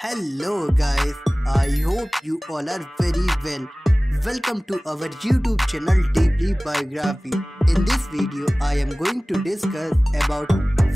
Hello guys, I hope you all are very well. Welcome to our YouTube channel Deeply Biography. In this video, I am going to discuss about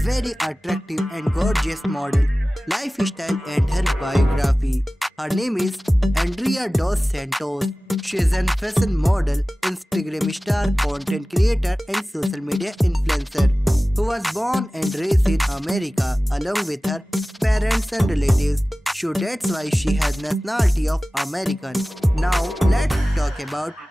very attractive and gorgeous model, lifestyle and her biography. Her name is Andrea Dos Santos. She is an fashion model, Instagram star, content creator and social media influencer who was born and raised in America along with her parents and relatives. So that's why she has nationality of American. Now let's talk about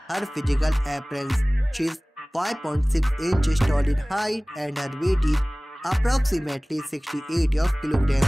her physical appearance. She's 5.6 inches tall in height and her weight is approximately 68 of kilograms.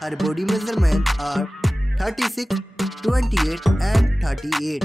Her body measurements are 36, 28 and 38.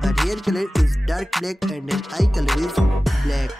Her hair color is dark black and her eye color is black.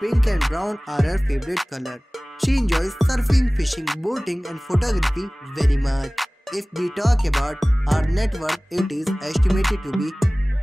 Pink and brown are her favorite color. She enjoys surfing, fishing, boating and photography very much. If we talk about our net worth, it is estimated to be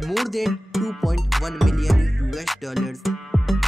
more than 2.1 million US dollars.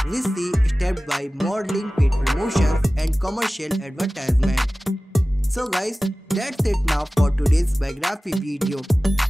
This is stepped by modeling, paid promotions and commercial advertisement. So guys, that's it now for today's biography video.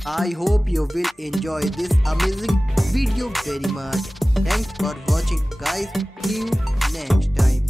I hope you will enjoy this amazing video very much. Thanks for watching guys. See you next time.